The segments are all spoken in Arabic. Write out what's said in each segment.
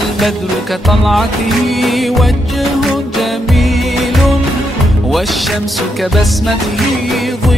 البدر كطلعته وجه جميل والشمس كبسمته ظل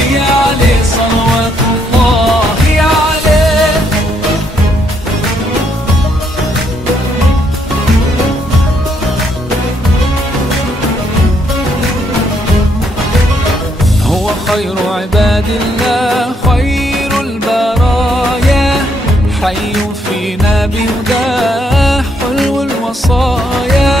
حي فينا بهداه حلو الوصايا.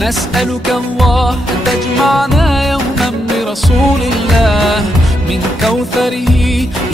نسألك الله أن تجمعنا يوما برسول الله. من كوثره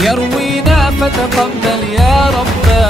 يروينا فتقبل يا رباه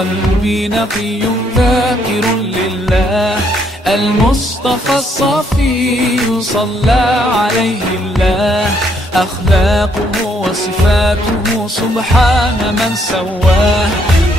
القلب نقي ذاكر لله. المصطفى الصفي صلى عليه الله. أخلاقه وصفاته سبحان من سواه.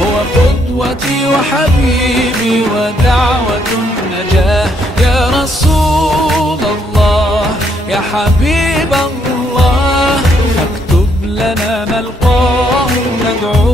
هو قدوتي وحبيبي ودعوة النجاة. يا رسول الله يا حبيب الله. فاكتب لنا نلقاه ندعوك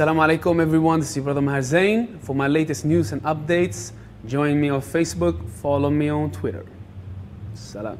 Assalamu alaikum everyone, this is brother Maher Zain. For my latest news and updates, join me on Facebook, follow me on Twitter. Salam.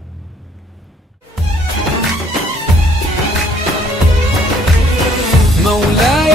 مولاي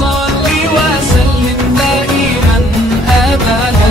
صل وسلم دائما ابدا